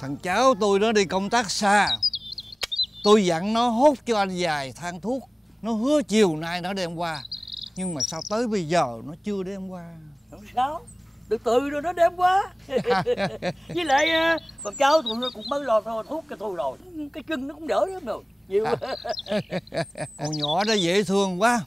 Thằng cháu tôi nó đi công tác xa. Tôi dặn nó hốt cho anh vài thang thuốc. Nó hứa chiều nay nó đem qua. Nhưng mà sao tới bây giờ nó chưa đem qua? Không sao từ từ rồi nó đem qua. Với lại à, con cháu tụi nó cũng mới lo thôi thuốc cho tôi rồi. Cái chân nó cũng đỡ lắm rồi. Nhiều. Con nhỏ đó dễ thương quá.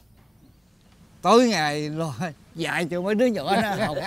Tối ngày lo dạy cho mấy đứa nhỏ nó học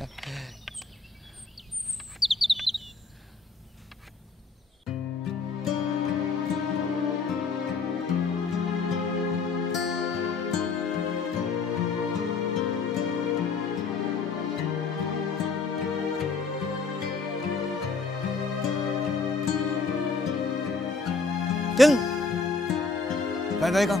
Lại đây con.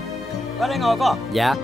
Qua đây ngồi con. Dạ.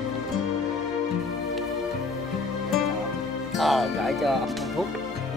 Ờ Gửi cho ông thuốc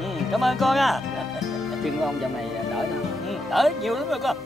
ừ, cảm ơn con nha. Chân của ông dạo này đỡ nè ừ, đỡ nhiều lắm rồi con.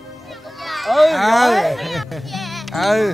Ừ. Ừ. Ừ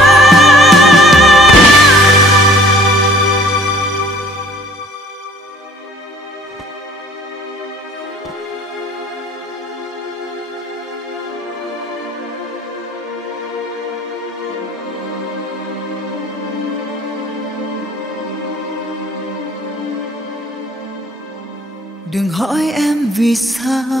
đừng hỏi em vì sao.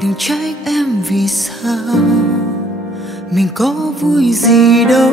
Đừng trách em vì sao. Mình có vui gì đâu,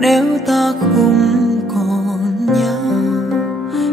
nếu ta không còn nhau.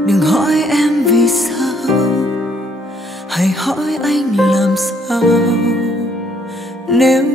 Đừng hỏi em vì sao. Hãy hỏi anh làm sao. Nếu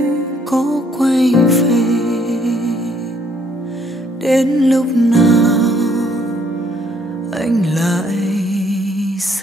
có quay về, đến lúc nào anh lại Peace.